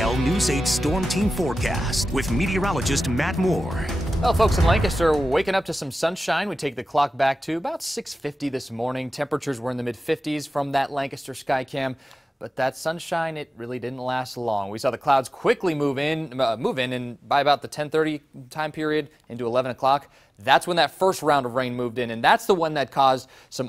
WGAL News 8 Storm Team Forecast with meteorologist Matt Moore. Well, folks in Lancaster waking up to some sunshine. We take the clock back to about 6.50 this morning. Temperatures were in the mid-50s from that Lancaster Skycam. But that sunshine, it really didn't last long. We saw the clouds quickly move in, uh, move in, and by about the 10:30 time period into 11 o'clock, that's when that first round of rain moved in, and that's the one that caused some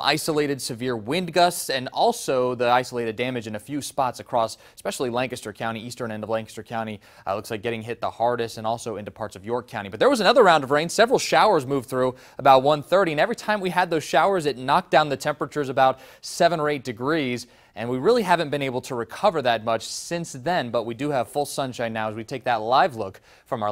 isolated severe wind gusts and also the isolated damage in a few spots across, especially Lancaster County, eastern end of Lancaster County. Uh, looks like getting hit the hardest, and also into parts of York County. But there was another round of rain. Several showers moved through about 1:30, and every time we had those showers, it knocked down the temperatures about seven or eight degrees and we really haven't been able to recover that much since then, but we do have full sunshine now as we take that live look from our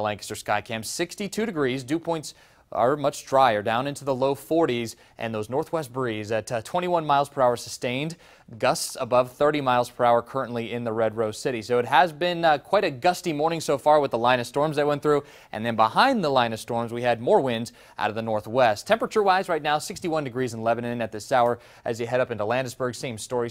Lancaster Skycam. 62 degrees, dew points are much drier, down into the low 40s, and those northwest breeze at uh, 21 miles per hour sustained, gusts above 30 miles per hour currently in the Red Rose City. So it has been uh, quite a gusty morning so far with the line of storms that went through, and then behind the line of storms, we had more winds out of the northwest. Temperature-wise, right now, 61 degrees in Lebanon at this hour. As you head up into Landisburg, same story,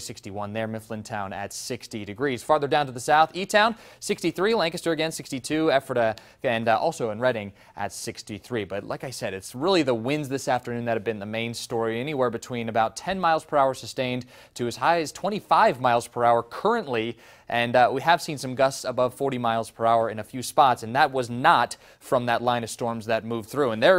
61 there. Mifflintown at 60 degrees. Farther down to the south, E-Town, 63. Lancaster again, 62. Ephrata and uh, also in Reading at 63. But like I I said, it's really the winds this afternoon that have been the main story, anywhere between about 10 miles per hour sustained to as high as 25 miles per hour currently. And uh, we have seen some gusts above 40 miles per hour in a few spots, and that was not from that line of storms that moved through. And there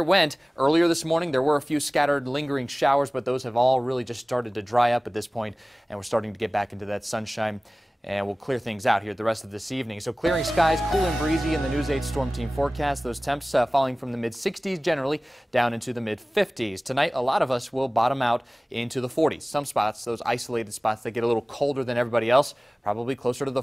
it went earlier this morning. There were a few scattered lingering showers, but those have all really just started to dry up at this point, and we're starting to get back into that sunshine and we'll clear things out here the rest of this evening. So clearing skies, cool and breezy in the News 8 Storm Team forecast. Those temps uh, falling from the mid 60s generally down into the mid 50s. Tonight, a lot of us will bottom out into the 40s. Some spots, those isolated spots that get a little colder than everybody else, probably closer to the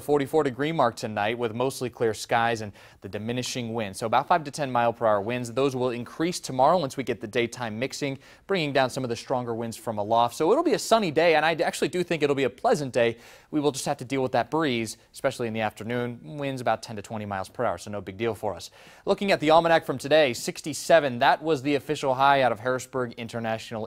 44 degree mark tonight with mostly clear skies and the diminishing wind. So about 5 to 10 mile per hour winds. Those will increase tomorrow once we get the daytime mixing, bringing down some of the stronger winds from aloft. So it'll be a sunny day, and I actually do think it'll be a pleasant day. We will just have to deal with that breeze, especially in the afternoon. Winds about 10 to 20 miles per hour, so no big deal for us. Looking at the almanac from today, 67, that was the official high out of Harrisburg International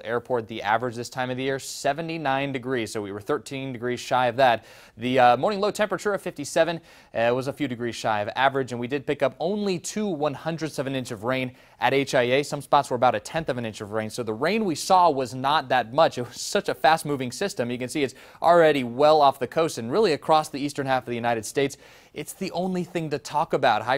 Airport. The average this time of the year, 79 degrees, so we were 13 degrees shy of that. The uh, uh, morning low temperature of 57 uh, was a few degrees shy of average, and we did pick up only two one hundredths of an inch of rain at HIA. Some spots were about a tenth of an inch of rain, so the rain we saw was not that much. It was such a fast-moving system. You can see it's already well off the coast and really across the eastern half of the United States. It's the only thing to talk about. High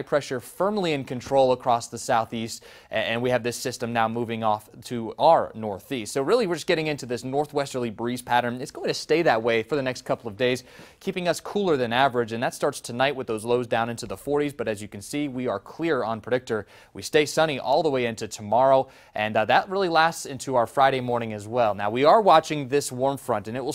pressure firmly in control across the southeast, and we have this system now moving off to our northeast. So really, we're just getting into this northwesterly breeze pattern. It's going to stay that way for the next couple of days, keeping us cooler than average, and that starts tonight with those lows down into the 40s. But as you can see, we are clear on predictor. We stay sunny all the way into tomorrow, and uh, that really lasts into our Friday morning as well. Now, we are watching this warm front, and it will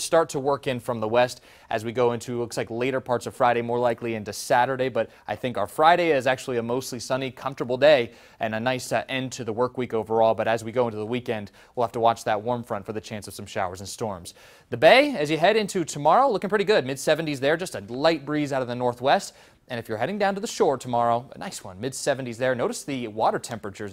start to work in from the west as we go into, looks like later parts of Friday, more likely into Saturday. But I think our Friday is actually a mostly sunny, comfortable day and a nice uh, end to the work week overall. But as we go into the weekend, we'll have to watch that warm front for the chance of some showers and storms. The Bay, as you head into tomorrow, looking pretty good. Mid 70s there, just a light breeze out of the northwest. And if you're heading down to the shore tomorrow, a nice one, mid 70s there. Notice the water temperatures,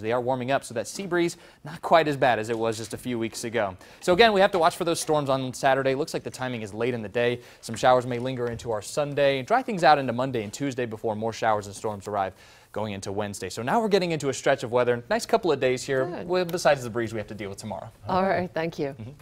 they are warming up, so that sea breeze not quite as bad as it was just a few weeks ago. So again, we have to watch for those storms on Saturday. Looks like the timing is late in the day. Some showers may linger into our Sunday, dry things out into Monday and Tuesday before more showers and storms arrive going into Wednesday. So now we're getting into a stretch of weather. Nice couple of days here, besides the breeze we have to deal with tomorrow. All right, thank you. Mm -hmm.